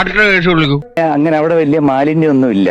അടുത്ത കേസ് വിളിക്കൂ. അങ്ങനെ അവിടെ വലിയ മാലിന്യൊന്നും ഇല്ല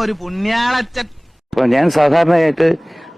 ഒരു പുണ്യാളച്ചൻ. അപ്പൊ ഞാൻ സാധാരണയായിട്ട്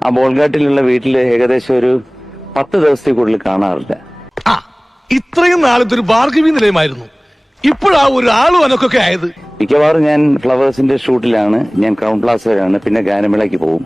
ആ ബോൾഗാട്ടിലുള്ള വീട്ടിൽ ഏകദേശം ഒരു പത്ത് ദിവസത്തിൽ കൂടുതൽ കാണാറില്ല. ആ ഇത്രയും നാളത്തെ ഒരു ബാർഗവി നിലയമായിരുന്നു. ഇപ്പോഴാ ഒരു ആളും അനക്കൊക്കെ ആയത്. മിക്കവാറും ഞാൻ ഫ്ലവേഴ്സിന്റെ ഷൂട്ടിലാണ് ഞാൻ ക്രൗൺ പ്ലാസയിലാണ് പിന്നെ ഗാനമേളയ്ക്ക് പോകും.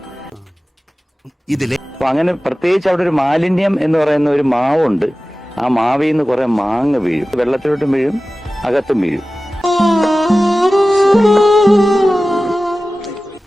അപ്പൊ അങ്ങനെ പ്രത്യേകിച്ച് അവിടെ ഒരു മാലിന്യം എന്ന് പറയുന്ന ഒരു മാവുണ്ട്. ആ മാവിന്ന് നിന്ന് കുറെ മാങ്ങ വീഴും. വെള്ളത്തിലോട്ടും വീഴും. അകത്തും വീഴും.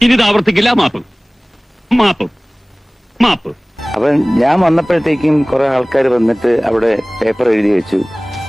ഇനി ആവർത്തിക്കില്ല മാപ്പ്. മാപ്പ്. മാപ്പ്. അപ്പൊ ഞാൻ വന്നപ്പോഴത്തേക്കും കുറെ ആൾക്കാർ വന്നിട്ട് അവിടെ പേപ്പർ എഴുതി വെച്ചു.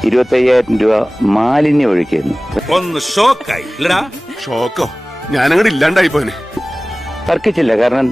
ഇരുപത്തി അയ്യായിരം രൂപ മാലിന്യം ഒഴുക്കിയിരുന്നു. ഒന്ന് ഷോക്കായി. ഷോക്കോ? ഞാനങ്ങോട്ട് ഇല്ലാണ്ടായി പോനെ തർക്കിച്ചില്ല കാരണം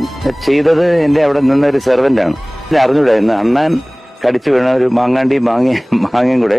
ചെയ്തത് എന്റെ അവിടെ നിന്ന ഒരു സെർവന്റ് ആണ് ഞാൻ അറിഞ്ഞൂടായിരുന്നു അണ്ണാൻ കടിച്ചു വീണ ഒരു മാങ്ങാണ്ടി മാങ്ങ മാങ്ങയും കൂടെ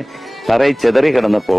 തറയിൽ ചെതറി കിടന്നപ്പോ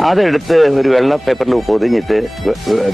അതെടുത്ത് ഒരു വെള്ള പേപ്പറിൽ പൊതിഞ്ഞിട്ട്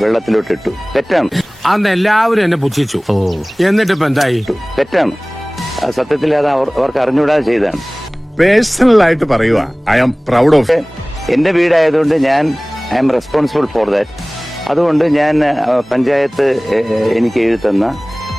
വെള്ളത്തിലോട്ട് ഇട്ടു തെറ്റാണ്. അന്ന് എല്ലാവരും എന്നെ പുച്ഛിച്ചു. എന്നിട്ട് ഇപ്പൊ എന്തായി? തെറ്റാണ്. സത്യത്തിൽ അത് അവർ- അവർക്ക് അറിഞ്ഞൂടാതെ ചെയ്താണ് പേഴ്സണൽ ആയിട്ട് പറയുക ഐ ആം പ്രൗഡ് ഓഫ് എന്റെ വീടായതുകൊണ്ട് ഞാൻ I am responsible for that അതുകൊണ്ട് ഞാൻ പഞ്ചായത്ത് എനിക്ക് എഴുതി തന്ന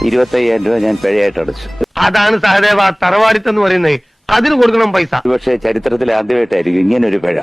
ഇരുപത്തയ്യായിരം രൂപ ഞാൻ പിഴയായിട്ട് അടച്ചു. അതാണ് സഹദേവ തറവാടിത്തെന്ന് പറയുന്നത്. അതിന് കൊടുക്കണം പൈസ. പക്ഷേ ചരിത്രത്തിൽ ആദ്യമായിട്ടായിരിക്കും ഇങ്ങനെ ഒരു പിഴ.